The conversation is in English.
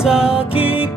先